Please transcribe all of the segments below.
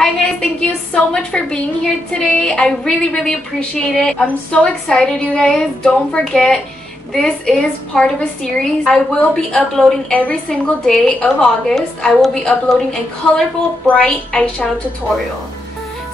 Hi guys, thank you so much for being here today. I really, really appreciate it. I'm so excited, you guys. Don't forget, this is part of a series. I will be uploading every single day of August. I will be uploading a colorful, bright eyeshadow tutorial.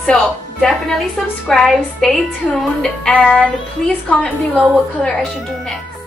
So definitely subscribe, stay tuned, and please comment below what color I should do next.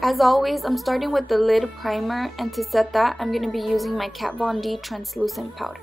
As always, I'm starting with the lid primer, and to set that, I'm going to be using my Kat Von D translucent powder.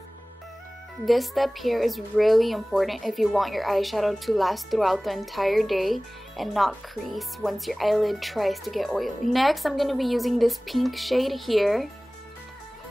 This step here is really important if you want your eyeshadow to last throughout the entire day and not crease once your eyelid tries to get oily. Next, I'm going to be using this pink shade here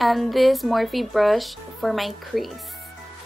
and this Morphe brush for my crease.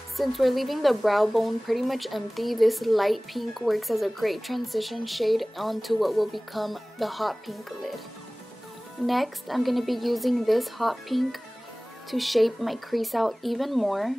Since we're leaving the brow bone pretty much empty, this light pink works as a great transition shade onto what will become the hot pink lid. Next, I'm going to be using this hot pink to shape my crease out even more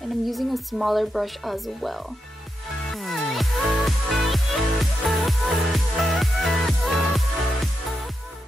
and I'm using a smaller brush as well.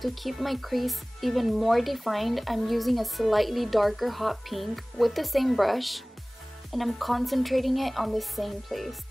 To keep my crease even more defined, I'm using a slightly darker hot pink with the same brush and I'm concentrating it on the same place.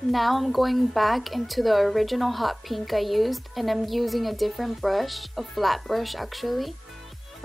Now I'm going back into the original hot pink I used and I'm using a different brush, a flat brush actually.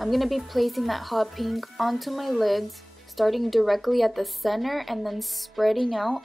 I'm going to be placing that hot pink onto my lids, starting directly at the center and then spreading out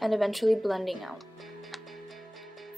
and eventually blending out.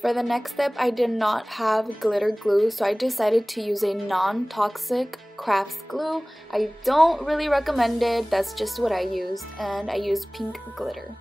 For the next step, I did not have glitter glue, so I decided to use a non-toxic crafts glue. I don't really recommend it, that's just what I used, and I used pink glitter.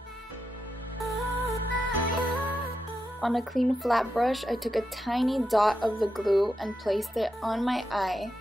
On a clean flat brush, I took a tiny dot of the glue and placed it on my eye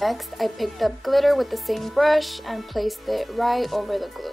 Next, I picked up glitter with the same brush and placed it right over the glue.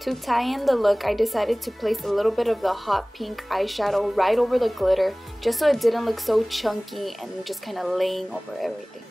To tie in the look, I decided to place a little bit of the hot pink eyeshadow right over the glitter just so it didn't look so chunky and just kind of laying over everything.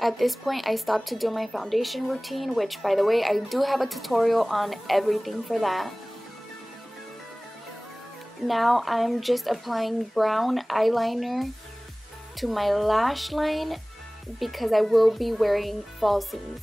At this point, I stopped to do my foundation routine, which by the way, I do have a tutorial on everything for that. Now I'm just applying brown eyeliner to my lash line because I will be wearing falsies.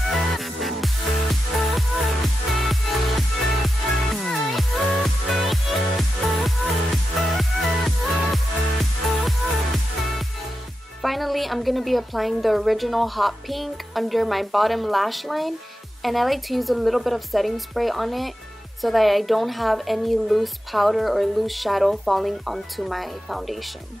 Finally, I'm going to be applying the original hot pink under my bottom lash line and I like to use a little bit of setting spray on it so that I don't have any loose powder or loose shadow falling onto my foundation.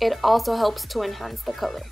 It also helps to enhance the color.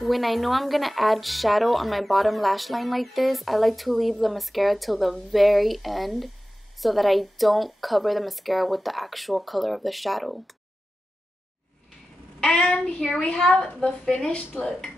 When I know I'm going to add shadow on my bottom lash line like this, I like to leave the mascara till the very end so that I don't cover the mascara with the actual color of the shadow. And here we have the finished look.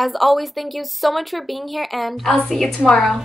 As always, thank you so much for being here and I'll see you tomorrow.